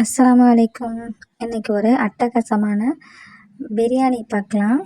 அஸ்லாம் அலைக்கும். இன்றைக்கி ஒரு அட்டகாசமான பிரியாணி பார்க்கலாம்.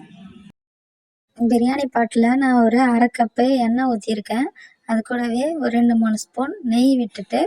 பிரியாணி பாட்டில் நான் ஒரு அரை கப்பு எண்ணெய் ஊற்றிருக்கேன் அது கூடவே ஒரு ரெண்டு மூணு ஸ்பூன் நெய் விட்டுட்டு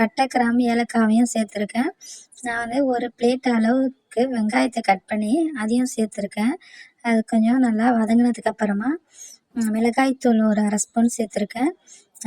பட்டை கிராம்பு ஏலக்காவையும் சேர்த்துருக்கேன். நான் வந்து ஒரு பிளேட் அளவுக்கு வெங்காயத்தை கட் பண்ணி அதையும் சேர்த்துருக்கேன். அது கொஞ்சம் நல்லா வதங்கினதுக்கு அப்புறமா மிளகாய்த்தூள் ஒரு அரை ஸ்பூன் சேர்த்துருக்கேன்.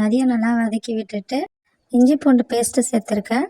அதையும் நல்லா வதக்கி விட்டுட்டு இஞ்சி பூண்டு பேஸ்ட்டு சேர்த்துருக்கேன்.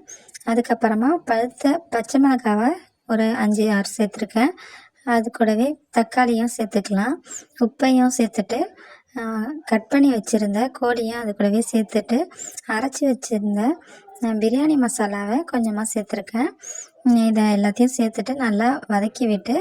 அதுக்கப்புறமா பழுத்த பச்சை மிளகாவை ஒரு அஞ்சு ஆறு சேர்த்துருக்கேன். அது கூடவே தக்காளியும் சேர்த்துக்கலாம். உப்பையும் சேர்த்துட்டு கட் பண்ணி வச்சுருந்த கோழியும் அது கூடவே சேர்த்துட்டு அரைச்சி வச்சுருந்த பிரியாணி மசாலாவை கொஞ்சமாக சேர்த்துருக்கேன். இதை எல்லாத்தையும் சேர்த்துட்டு நல்லா வதக்கி விட்டு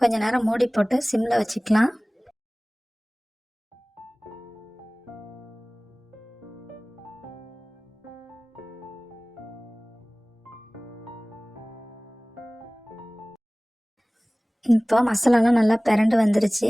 கொஞ்ச நேரம் மூடி போட்டு சிம்மில் வச்சுக்கலாம். இப்போ மசாலாலாம் நல்லா பிரண்டு வந்துருச்சு.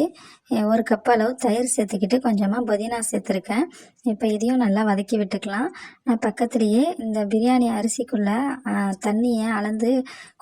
ஒரு கப் அளவு தயிர் சேர்த்துக்கிட்டு கொஞ்சமாக புதினா சேர்த்துருக்கேன். இப்போ இதையும் நல்லா வதக்கி விட்டுக்கலாம். நான் பக்கத்துலேயே இந்த பிரியாணி அரிசிக்குள்ளே தண்ணியை அளந்து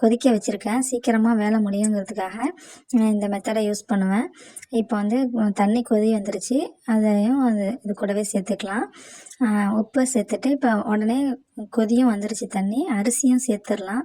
கொதிக்க வச்சுருக்கேன். சீக்கிரமாக வேலை முடியுங்கிறதுக்காக இந்த மெத்தடை யூஸ் பண்ணுவேன். இப்போ வந்து தண்ணி கொதி வந்துருச்சு. அதையும் அது இது கூடவே சேர்த்துக்கலாம். உப்பு சேர்த்துட்டு இப்போ உடனே கொதியும் வந்துருச்சு தண்ணி. அரிசியும் சேர்த்துடலாம்.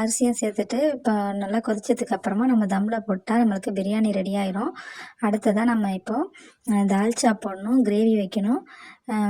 அரிசியும் சேர்த்துட்டு இப்போ நல்லா கொதிச்சதுக்கு அப்புறமா நம்ம தம்மில் போட்டால் நம்மளுக்கு பிரியாணி ரெடி ஆயிரும். அடுத்ததாக நம்ம இப்போது தால்ச்சா போடணும் கிரேவி வைக்கணும்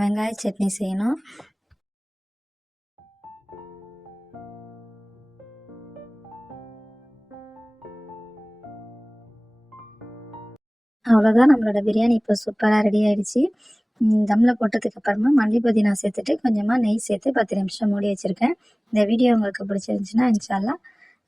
வெங்காய சட்னி செய்யணும். அவ்வளோதான் நம்மளோட பிரியாணி இப்போ சூப்பராக ரெடி ஆகிடுச்சு தம்மில் போட்டதுக்கு அப்புறமா மல்லி புதினா சேர்த்துட்டு கொஞ்சமாக நெய் சேர்த்து பத்து நிமிஷம் மூடி வச்சுருக்கேன். இந்த வீடியோ உங்களுக்கு பிடிச்சிருந்துச்சின்னா இன்ஷால்லா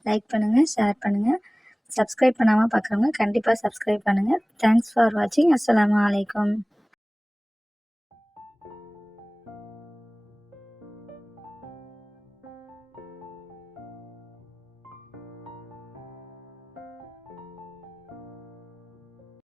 லைக் பண்ணுங்கள் ஷேர் பண்ணுங்கள் சப்ஸ்கிரைப் பண்ணாமல் பார்க்குறவங்க கண்டிப்பாக சப்ஸ்கிரைப் பண்ணுங்கள் தேங்க்ஸ் ஃபார் வாட்சிங் அஸ்லாம் வலைக்கம்